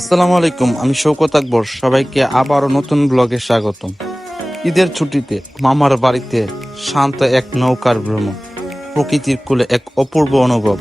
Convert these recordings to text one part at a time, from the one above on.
আসসালামু আলাইকুম, আমি শৌকত আকবর, সবাইকে আবারও নতুন ব্লগে স্বাগতম। ঈদের ছুটিতে মামার বাড়িতে শান্ত এক নৌকার ভ্রমণ, প্রকৃতির কোলে এক অপূর্ব অনুভব।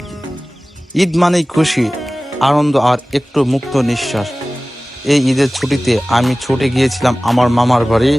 ঈদ মানেই খুশি, আনন্দ আর একটু মুক্ত নিঃশ্বাস। এই ঈদের ছুটিতে আমি ছুটে গিয়েছিলাম আমার মামার বাড়ি।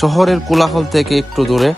শহরের কোলাহল থেকে একটু দূরে,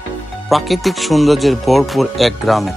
প্রাকৃতিক সৌন্দর্যের ভরপুর এক গ্রামে।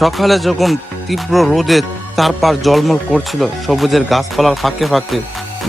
সকালে যখন তীব্র রোদে চারপাশ জলমল করছিল, সবুজের গাছপালার ফাঁকে ফাঁকে।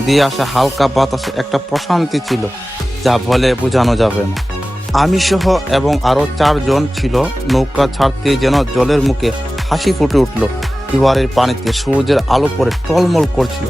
দিয়ে আসা হালকা বাতাসে একটা প্রশান্তি ছিল, যা বলে বোঝানো যাবে না। আমি সহ এবং আরও চারজন ছিল, নৌকা ছাড়তে যেন জলের মুখে হাসি ফুটে উঠল। জোয়ারের পানিতে সূর্যের আলো পরে টলমল করছিল।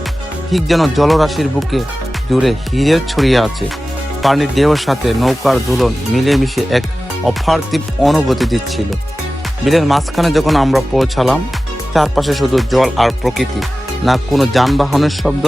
ঠিক যেন জলরাশির বুকে জুড়ে হিরের ছড়িয়ে আছে। পানির ঢেউয়ের সাথে নৌকার দুলন মিলেমিশে এক অপার্থিব অনুভূতি দিচ্ছিল। বিলের মাঝখানে যখন আমরা পৌঁছালাম চারপাশে শুধু জল আর প্রকৃতি, না কোনো যানবাহনের শব্দ,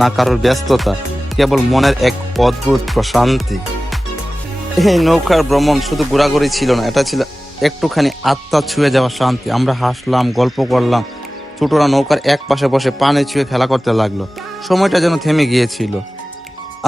না কারোর ব্যস্ততা, কেবল মনের এক অদ্ভুত প্রশান্তি। এই নৌকার ভ্রমণ শুধু ঘোরাঘুরি ছিল না, এটা ছিল একটুখানি আত্মা ছুঁয়ে যাওয়া শান্তি। আমরা হাসলাম, গল্প করলাম, ছোটরা নৌকার এক পাশে বসে পানে ছুঁয়ে খেলা করতে লাগল। সময়টা যেন থেমে গিয়েছিল।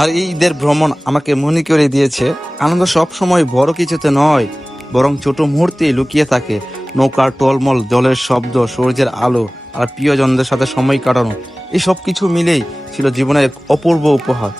আর এই ঈদের ভ্রমণ আমাকে মনে করে দিয়েছে, আনন্দ সব সময় বড় কিছুতে নয়, বরং ছোট মুহূর্তেই লুকিয়ে থাকে। নৌকার টলমল, জলের শব্দ, সূর্যের আলো আর প্রিয়জনদের সাথে সময় কাটানো, এই সব কিছু মিলেই ছিল জীবনের এক অপূর্ব উপহার।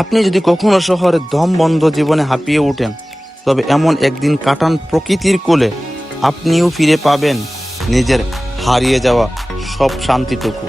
আপনি যদি কখনো শহরের দম বন্ধ জীবনে হাঁপিয়ে ওঠেন তবে এমন একদিন কাটান প্রকৃতির কোলে, আপনিও ফিরে পাবেন নিজের হারিয়ে যাওয়া সব শান্তিটুকু।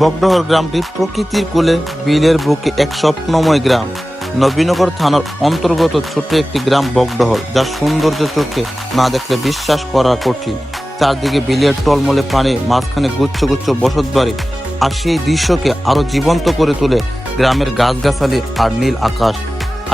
বগডহর গ্রামটি প্রকৃতির কোলে, বিলের বুকে এক স্বপ্নময় গ্রাম। নবীনগর থানার অন্তর্গত ছোট একটি গ্রাম বগডহর যার সৌন্দর্য চোখে না দেখলে বিশ্বাস করা কঠিন। চারদিকে বিলের টলমলে পানি, মাঝখানে গুচ্ছ গুচ্ছ বসত বাড়ি আর সেই দৃশ্যকে আরও জীবন্ত করে তোলে গ্রামের গাছগাছালি আর নীল আকাশ।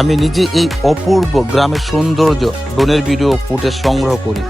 আমি নিজে এই অপূর্ব গ্রামের সৌন্দর্য ড্রোনের ভিডিও ফুটেজ সংগ্রহ করি।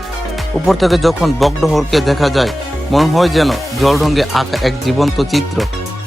উপর থেকে যখন বগডহরকে দেখা যায়, মনে হয় যেন জল রঙে আঁকা এক জীবন্ত চিত্র।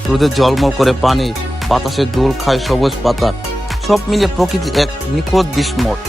রোদে জলমল করে পানি, বাতাসে দোল খায় সবুজ পাতা সব মিলে প্রকৃতি এক নিখোঁজ বিস্ময়।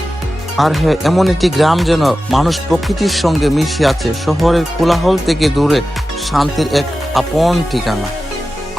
আর হ্যাঁ এমন একটি গ্রাম যেন মানুষ প্রকৃতির সঙ্গে মিশে আছে, শহরের কোলাহল থেকে দূরে, শান্তির এক আপন ঠিকানা।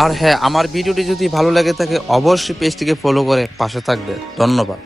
আর হ্যাঁ আমার ভিডিওটি যদি ভালো লাগে থাকে, অবশ্যই পেজটিকে ফলো করে পাশে থাকবে। ধন্যবাদ।